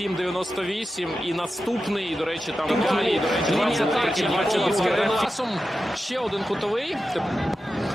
7,98 і наступний, до речі, там далі, до речі, 23 22 часом ще один кутовий.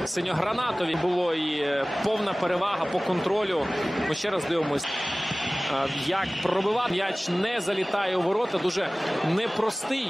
Синьогранатові було і е, повна перевага по контролю. Ми ще раз дивимось, е, як пробивати. М'яч не залітає у ворота. Дуже непростий.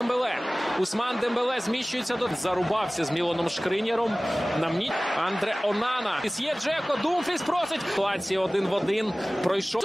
Дембеле. Усман Дембеле зміщується до зарубався з Мілоном Шкринєром. На мні Андре Онана. Є Джеко. Думфріс просить. Ситуація один в один. Пройшов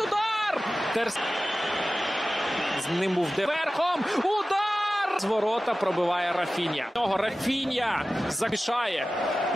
удар. Терс. З ним був верхом. Удар! З ворота пробиває Рафінія. Нього Рафінія замішає.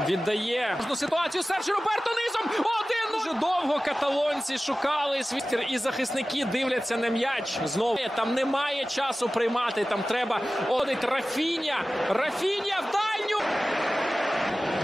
Віддає ситуацію. Серджі Роберто низом. Один дуже довго каталонці шукали свістер і захисники дивляться на м'яч. Знову там немає часу приймати. Там треба одить Рафінія. Рафінія в дальню.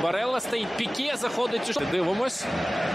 Барелла стоїть, піке заходить у Дивимось.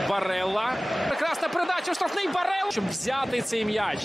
Барелла. Прекрасна передача штрафний Барелла, щоб взяти цей м'яч.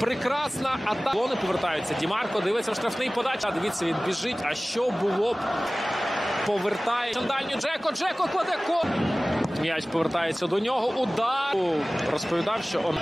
Прекрасна атака. Вони повертаються. Дімарко дивиться в штрафний подача. Дивіться, він біжить. А що було б? Повертає дальню Джеко. Джеко кладе ко. М'яч повертається до нього. Удар. Розповідав, що он.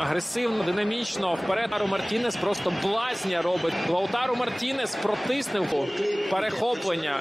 Агресивно, динамічно вперед Лаутару Мартінес просто блазня робить. Лаутару Мартінес протиснув перехоплення.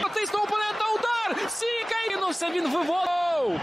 Протиснув опонента удар! Сіка кинувся, він виводив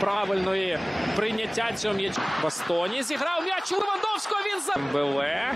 правильної прийняття цього м'яча. Бастоні зіграв м'яч у Левандовського, він за Беле.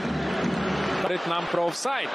Говорить нам про офсайд.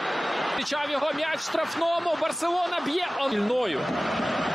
Кричав його м'яч штрафному. Барселона б'є ольною.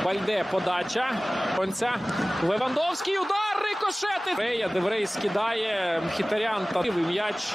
Бальде подача. Конця. Левандовський удар. Рикошети. Рея Деврей скидає Мхітарян та м'яч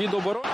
від оборони.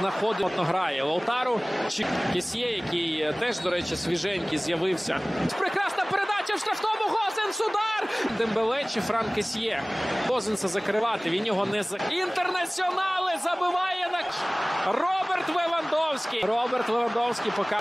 Знаходить грає. Лаутару чи Кісьє, який е, теж, до речі, свіженький з'явився. Прекрасна передача в штрафному. Гозенс удар. Дембеле чи Франк Кісьє. Гозенса закривати. Він його не за інтернаціонали забиває на Роберт Левандовський. Роберт Левандовський поки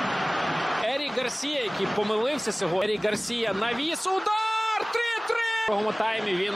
Ері Гарсія, який помилився сьогодні. Ері Гарсія навіс. Удар! 3-3! В другому таймі він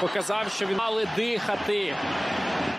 показав, що він мали дихати.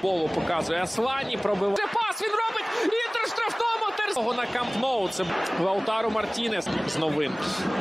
Полу показує Аслані, пробиває. Це пас він робить! Інтер штрафному Терстого на Камп Ноу. Це Лаутару Мартінес з новин.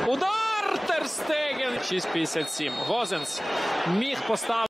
Удар! Терстеген! 6.57. Гозенс міг поставити.